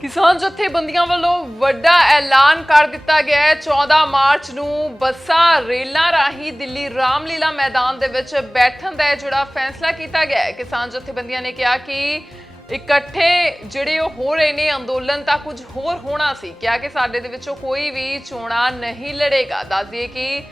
ਕਿਸਾਨ ਜਥੇਬੰਦੀਆਂ ਵੱਲੋਂ ਵੱਡਾ ਐਲਾਨ ਕਰ ਦਿੱਤਾ ਗਿਆ ਹੈ। 14 ਮਾਰਚ ਨੂੰ ਬੱਸਾਂ, ਰੇਲਾਂ ਰਾਹੀਂ ਦਿੱਲੀ ਰਾਮਲੀਲਾ ਮੈਦਾਨ ਦੇ ਵਿੱਚ ਬੈਠਣ ਦਾ ਜਿਹੜਾ ਫੈਸਲਾ ਕੀਤਾ ਗਿਆ ਹੈ। ਕਿਸਾਨ ਜਥੇਬੰਦੀਆਂ ਨੇ ਕਿਹਾ ਕਿ ਇਕੱਠੇ ਜਿਹੜੇ ਉਹ ਹੋ ਰਹੇ ਨੇ, ਅੰਦੋਲਨ ਤਾਂ ਕੁਝ ਹੋਰ ਹੋਣਾ ਸੀ। ਕਿਹਾ ਕਿ ਸਾਡੇ ਦੇ ਵਿੱਚੋਂ ਕੋਈ ਵੀ ਚੋਣਾਂ ਨਹੀਂ ਲੜੇਗਾ। ਦੱਸ ਦਈਏ ਕਿ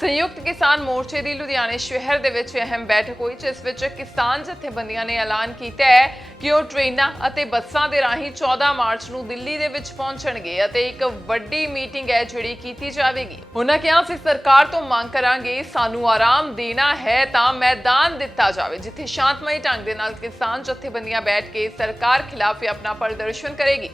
ਸੰਯੁਕਤ ਕਿਸਾਨ ਮੋਰਚੇ ਦੀ ਲੁਧਿਆਣੇ ਸ਼ਹਿਰ ਦੇ ਵਿੱਚ ਅਹਿਮ ਬੈਠਕ ਹੋਈ, ਜਿਸ ਵਿੱਚ ਕਿਸਾਨ ਜਥੇਬੰਦੀਆਂ ਨੇ ਐਲਾਨ ਕੀਤਾ ਹੈ ਕਿ ਉਹ ਟ੍ਰੇਨਾਂ ਅਤੇ ਬੱਸਾਂ ਦੇ ਰਾਹੀਂ 14 ਮਾਰਚ ਨੂੰ ਦਿੱਲੀ ਦੇ ਵਿੱਚ ਪਹੁੰਚਣਗੇ ਅਤੇ ਇੱਕ ਵੱਡੀ ਮੀਟਿੰਗ ਹੈ ਜਿਹੜੀ ਕੀਤੀ ਜਾਵੇਗੀ। ਉਹਨਾਂ ਕਿਹਾ, ਅਸੀਂ ਸਰਕਾਰ ਤੋਂ ਮੰਗ ਕਰਾਂਗੇ, ਸਾਨੂੰ ਆਰਾਮ ਦੇਣਾ ਹੈ ਤਾਂ ਮੈਦਾਨ ਦਿੱਤਾ ਜਾਵੇ, ਜਿੱਥੇ ਸ਼ਾਂਤਮਈ ਢੰਗ ਦੇ ਨਾਲ ਕਿਸਾਨ ਜਥੇਬੰਦੀਆਂ ਬੈਠ ਕੇ ਸਰਕਾਰ ਖਿਲਾਫ ਆਪਣਾ ਪ੍ਰਦਰਸ਼ਨ ਕਰੇਗੀ।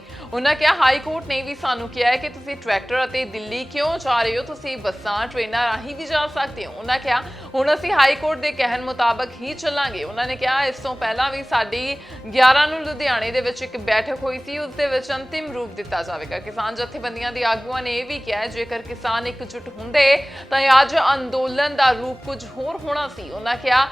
ਉਹਨਾਂ ਕਿਹਾ ਹਾਈ ਕੋਰਟ ਨੇ ਵੀ ਸਾਨੂੰ ਕਿਹਾ ਹੈ ਕਿ ਤੁਸੀਂ ਟਰੈਕਟਰ ਅਤੇ ਦਿੱਲੀ ਕਿਉਂ ਜਾ ਰਹੇ ਹੋ? ਤੁਸੀਂ ਬੱਸਾਂ, ਟ੍ਰੇਨਾਂ ਰਾਹੀਂ ਵੀ ਜਾ ਸਕਦੇ ਹੋ। ਉਹਨਾਂ ਕਿਹਾ, ਹੁਣ ਅਸੀਂ ਹਾਈ ਕੋਰਟ ਦੇ ਕਹਿਣ ਮੁਤਾਬਕ ਹੀ ਚੱਲਾਂਗੇ। ਉਹਨਾਂ ਨੇ ਕਿਹਾ, ਇਸ ਤੋਂ ਪਹਿਲਾਂ ਵੀ ਸਾਡੀ 11 ਨੂੰ ਲੁਧਿਆਣੇ ਦੇ ਵਿੱਚ ਇੱਕ ਬੈਠਕ ਹੋਈ ਸੀ, ਉਸ ਦੇ ਵਿੱਚ ਅੰਤਿਮ ਰੂਪ ਦਿੱਤਾ ਜਾਵੇਗਾ। ਕਿਸਾਨ ਜਥੇਬੰਦੀਆਂ ਦੇ ਆਗੂਆਂ ਨੇ ਇਹ ਵੀ ਕਿਹਾ ਜੇਕਰ ਕਿਸਾਨ ਇਕਜੁੱਟ ਹੁੰਦੇ, ਤਾਂ ਅੱਜ ਅੰਦੋਲਨ ਦਾ ਰੂਪ ਕੁਝ ਹੋਰ ਹੋਣਾ ਸੀ। ਉਹਨਾਂ ਕਿਹਾ,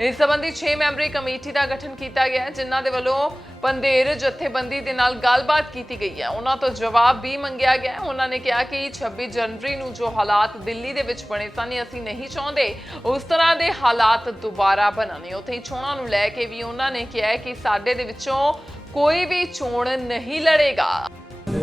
ਇਸ ਸੰਬੰਧੀ 6 ਮੈਂਬਰੀ ਕਮੇਟੀ ਦਾ ਗਠਨ ਕੀਤਾ ਗਿਆ ਜਿਨ੍ਹਾਂ ਦੇ ਵੱਲੋਂ ਪੰਧੇਰ ਜਥੇਬੰਦੀ ਦੇ ਨਾਲ ਗੱਲਬਾਤ ਕੀਤੀ ਗਈ ਹੈ। ਉਹਨਾਂ ਤੋਂ ਜਵਾਬ ਵੀ ਮੰਗਿਆ ਗਿਆ ਉਹਨਾਂ ਨੇ ਕਿਹਾ ਕਿ 26 ਜਨਵਰੀ ਨੂੰ ਜੋ ਹਾਲਾਤ ਦਿੱਲੀ ਦੇ ਵਿੱਚ ਬਣੇ ਸਨ ਅਸੀਂ ਨਹੀਂ ਚਾਹੁੰਦੇ। ਉਸ ਤਰ੍ਹਾਂ ਦੇ ਹਾਲਾਤ ਦੁਬਾਰਾ ਬਣਨੇ। ਉੱਥੇ ਹੀ ਚੋਣਾਂ ਨੂੰ ਲੈ ਕੇ ਵੀ ਉਹਨਾਂ ਨੇ ਕਿਹਾ ਕਿ ਸਾਡੇ ਦੇ ਵਿੱਚੋਂ ਕੋਈ ਵੀ ਚੋਣ ਨਹੀਂ ਲੜੇਗਾ।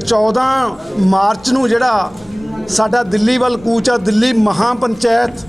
14 ਮਾਰਚ ਨੂੰ ਜਿਹੜਾ ਸਾਡਾ ਦਿੱਲੀ ਵੱਲ ਕੂਚ ਆ, ਦਿੱਲੀ ਮਹਾ ਪੰਚਾਇਤ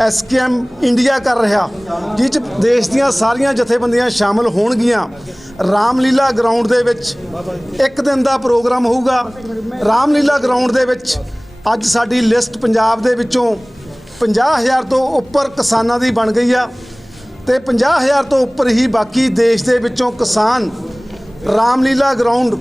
ਐਸਕੇਐਮ ਇੰਡੀਆ ਕਰ ਰਿਹਾ ਜਿਸ 'ਚ ਦੇਸ਼ ਦੀਆਂ ਸਾਰੀਆਂ ਜਥੇਬੰਦੀਆਂ ਸ਼ਾਮਲ ਹੋਣਗੀਆਂ। ਰਾਮਲੀਲਾ ਗਰਾਊਂਡ ਦੇ ਵਿੱਚ ਇੱਕ ਦਿਨ ਦਾ ਪ੍ਰੋਗਰਾਮ ਹੋਊਗਾ। ਰਾਮਲੀਲਾ ਗਰਾਊਂਡ ਦੇ ਵਿੱਚ ਅੱਜ ਸਾਡੀ ਲਿਸਟ ਪੰਜਾਬ ਦੇ ਵਿੱਚੋਂ 50000 ਤੋਂ ਉੱਪਰ ਕਿਸਾਨਾਂ ਦੀ ਬਣ ਗਈ ਆ। ਤੇ 50000 ਤੋਂ ਉੱਪਰ ਹੀ ਬਾਕੀ ਦੇਸ਼ ਦੇ ਵਿੱਚੋਂ ਕਿਸਾਨ ਰਾਮਲੀਲਾ ਗਰਾਊਂਡ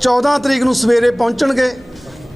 14 ਤਰੀਕ ਨੂੰ ਸਵੇਰੇ ਪਹੁੰਚਣਗੇ।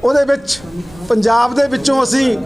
ਉਹਦੇ ਵਿੱਚ ਪੰਜਾਬ ਦੇ ਵਿੱਚੋਂ ਅਸੀਂ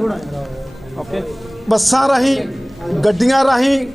ਬੱਸਾਂ ਰਾਹੀਂ, ਗੱਡੀਆਂ ਰਾਹੀਂ,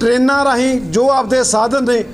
ਟ੍ਰੇਨਾਂ ਰਾਹੀਂ ਜੋ ਆਪਦੇ ਸਾਧਨ ਨੇ,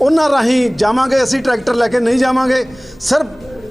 ਉਹਨਾਂ ਰਾਹੀਂ ਜਾਵਾਂਗੇ। ਅਸੀਂ ਟਰੈਕਟਰ ਲੈ ਕੇ ਨਹੀਂ ਜਾਵਾਂਗੇ। ਸਿਰਫ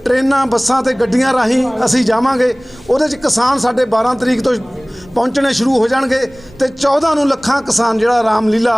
ਟ੍ਰੇਨਾਂ, ਬੱਸਾਂ ਤੇ ਗੱਡੀਆਂ ਰਾਹੀਂ ਅਸੀਂ ਜਾਵਾਂਗੇ। ਉਹਦੇ 'ਚ ਕਿਸਾਨ ਸਾਡੇ 12 ਤਰੀਕ ਤੋਂ ਪਹੁੰਚਣੇ ਸ਼ੁਰੂ ਹੋ ਜਾਣਗੇ ਤੇ 14 ਨੂੰ ਲੱਖਾਂ ਕਿਸਾਨ ਜਿਹੜਾ ਰਾਮਲੀਲਾ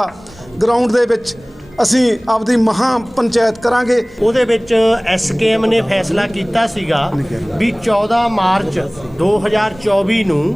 ਗਰਾਊਂਡ ਦੇ ਵਿੱਚ ਅਸੀਂ ਆਪਦੀ ਮਹਾ ਪੰਚਾਇਤ ਕਰਾਂਗੇ। ਉਹਦੇ ਵਿੱਚ ਐਸਕੇਐਮ ਨੇ ਫੈਸਲਾ ਕੀਤਾ ਸੀਗਾ ਵੀ 14 ਮਾਰਚ 2024 ਨੂੰ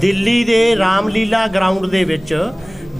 ਦਿੱਲੀ ਦੇ ਰਾਮਲੀਲਾ ਗਰਾਊਂਡ ਦੇ ਵਿੱਚ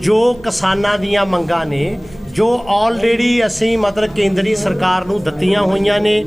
ਜੋ ਕਿਸਾਨਾਂ ਦੀਆਂ ਮੰਗਾਂ ਨੇ, ਜੋ ਆਲਰੇਡੀ ਅਸੀਂ ਮਤਲਬ ਕੇਂਦਰੀ ਸਰਕਾਰ ਨੂੰ ਦਿੱਤੀਆਂ ਹੋਈਆਂ ਨੇ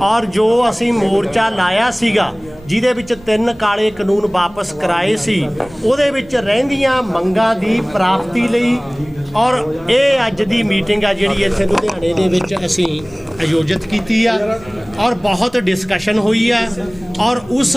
ਔਰ ਜੋ ਅਸੀਂ ਮੋਰਚਾ ਲਾਇਆ ਸੀਗਾ ਜਿਹਦੇ ਵਿੱਚ ਤਿੰਨ ਕਾਲੇ ਕਾਨੂੰਨ ਵਾਪਸ ਕਰਾਏ ਸੀ। ਉਹਦੇ ਵਿੱਚ ਰਹਿੰਦੀਆਂ ਮੰਗਾਂ ਦੀ ਪ੍ਰਾਪਤੀ ਲਈ ਔਰ ਇਹ ਅੱਜ ਦੀ ਮੀਟਿੰਗ ਆ ਜਿਹੜੀ ਇੱਥੇ ਲੁਧਿਆਣੇ ਦੇ ਵਿੱਚ ਅਸੀਂ ਆਯੋਜਿਤ ਕੀਤੀ ਆ ਔਰ ਬਹੁਤ ਡਿਸਕਸ਼ਨ ਹੋਈ ਆ ਔਰ ਉਸ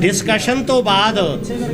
ਡਿਸਕਸ਼ਨ ਤੋਂ ਬਾਅਦ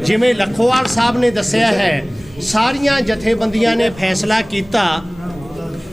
ਜਿਵੇਂ ਲਖੋਵਾਲ ਸਾਹਿਬ ਨੇ ਦੱਸਿਆ ਹੈ, ਸਾਰੀਆਂ ਜਥੇਬੰਦੀਆਂ ਨੇ ਫੈਸਲਾ ਕੀਤਾ,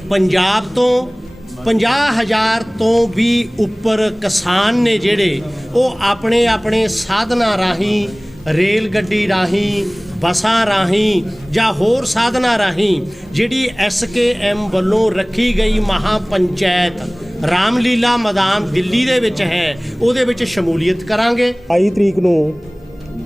ਪੰਜਾਬ ਤੋਂ 50000 ਤੋਂ ਵੀ ਉੱਪਰ ਕਿਸਾਨ ਨੇ ਜਿਹੜੇ, ਉਹ ਆਪਣੇ ਆਪਣੇ ਸਾਧਨਾਂ ਰਾਹੀਂ, ਰੇਲ ਗੱਡੀ ਰਾਹੀਂ, ਬੱਸਾਂ ਰਾਹੀਂ ਜਾਂ ਹੋਰ ਸਾਧਨਾਂ ਰਾਹੀਂ ਜਿਹੜੀ ਐਸਕੇਐਮ ਵੱਲੋਂ ਰੱਖੀ ਗਈ ਮਹਾ ਪੰਚਾਇਤ ਰਾਮਲੀਲਾ ਮੈਦਾਨ ਦਿੱਲੀ ਦੇ ਵਿੱਚ ਹੈ, ਉਹਦੇ ਵਿੱਚ ਸ਼ਮੂਲੀਅਤ ਕਰਾਂਗੇ। 22 ਤਰੀਕ ਨੂੰ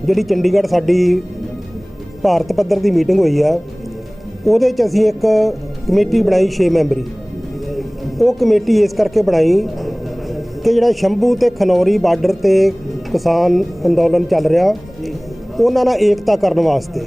ਜਿਹੜੀ ਚੰਡੀਗੜ੍ਹ ਸਾਡੀ ਭਾਰਤ ਪੱਧਰ ਦੀ ਮੀਟਿੰਗ ਹੋਈ ਆ, ਉਹਦੇ 'ਚ ਅਸੀਂ ਇੱਕ ਕਮੇਟੀ ਬਣਾਈ 6 ਮੈਂਬਰੀ। ਉਹ ਕਮੇਟੀ ਇਸ ਕਰਕੇ ਬਣਾਈ ਕਿ ਜਿਹੜਾ ਸ਼ੰਭੂ ਤੇ ਖਨੌਰੀ ਬਾਰਡਰ ਤੇ ਕਿਸਾਨ ਅੰਦੋਲਨ ਚੱਲ ਰਿਹਾ, ਉਹਨਾਂ ਨਾਲ ਏਕਤਾ ਕਰਨ ਵਾਸਤੇ।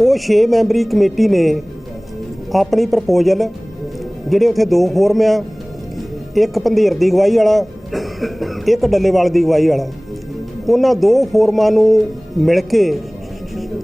ਉਹ 6 ਮੈਂਬਰੀ ਕਮੇਟੀ ਨੇ ਆਪਣੀ ਪ੍ਰਪੋਜ਼ਲ, ਜਿਹੜੇ ਉੱਥੇ ਦੋ ਫੋਰਮ ਆ, ਇੱਕ ਪੰਧੇਰ ਦੀ ਅਗਵਾਈ ਵਾਲਾ, ਇੱਕ ਡੱਲੇਵਾਲ ਦੀ ਅਗਵਾਈ ਵਾਲਾ। ਉਹਨਾਂ ਦੋ ਫੋਰਮਾਂ ਨੂੰ ਮਿਲ ਕੇ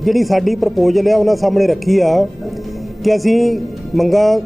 ਜਿਹੜੀ ਸਾਡੀ ਪ੍ਰਪੋਜ਼ਲ ਆ, ਉਹਨਾਂ ਸਾਹਮਣੇ ਰੱਖੀ ਆ ਕਿ ਅਸੀਂ ਮੰਗਾਂ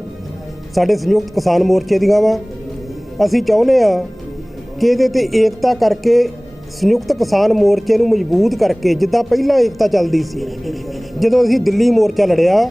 ਸਾਡੇ ਸੰਯੁਕਤ ਕਿਸਾਨ ਮੋਰਚੇ ਦੀਆਂ ਵਾ। ਅਸੀਂ ਚਾਹੁੰਦੇ ਆ ਕਿ ਇਹਦੇ ਤੇ ਏਕਤਾ ਕਰਕੇ ਸੰਯੁਕਤ ਕਿਸਾਨ ਮੋਰਚੇ ਨੂੰ ਮਜ਼ਬੂਤ ਕਰਕੇ, ਜਿੱਦਾਂ ਪਹਿਲਾਂ ਏਕਤਾ ਚੱਲਦੀ ਸੀ, ਜਦੋਂ ਅਸੀਂ ਦਿੱਲੀ ਮੋਰਚਾ ਲੜਿਆ,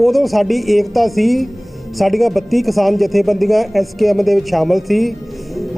ਉਦੋਂ ਸਾਡੀ ਏਕਤਾ ਸੀ। ਸਾਡੀਆਂ 32 ਕਿਸਾਨ ਜਥੇਬੰਦੀਆਂ ਐਸਕੇਐਮ ਦੇ ਵਿੱਚ ਸ਼ਾਮਲ ਸੀ।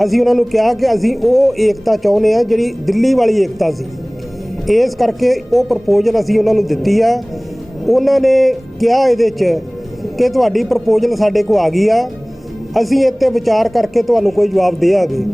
ਅਸੀਂ ਉਹਨਾਂ ਨੂੰ ਕਿਹਾ ਕਿ ਅਸੀਂ ਉਹ ਏਕਤਾ ਚਾਹੁੰਦੇ ਆ ਜਿਹੜੀ ਦਿੱਲੀ ਵਾਲੀ ਏਕਤਾ ਸੀ। ਇਸ ਕਰਕੇ ਉਹ ਪ੍ਰਪੋਜ਼ਲ ਅਸੀਂ ਉਹਨਾਂ ਨੂੰ ਦਿੱਤੀ ਆ। ਉਹਨਾਂ ਨੇ ਕਿਹਾ ਇਹਦੇ 'ਚ ਕਿ ਤੁਹਾਡੀ ਪ੍ਰਪੋਜ਼ਲ ਸਾਡੇ ਕੋਲ ਆ ਗਈ ਆ। ਅਸੀਂ ਇੱਥੇ ਵਿਚਾਰ ਕਰਕੇ ਤੁਹਾਨੂੰ ਕੋਈ ਜਵਾਬ ਦੇਵਾਂਗੇ